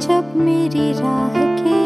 जब मेरी राह के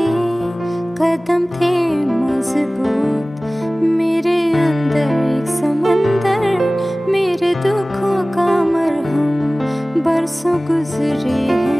कदम थे मज़बूत, मेरे अंदर एक समंदर, मेरे दुखों का मरहम बरसों गुजरे हैं।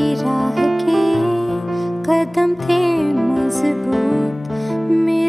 तेरी राह के कदम थे मज़बूत। मेरे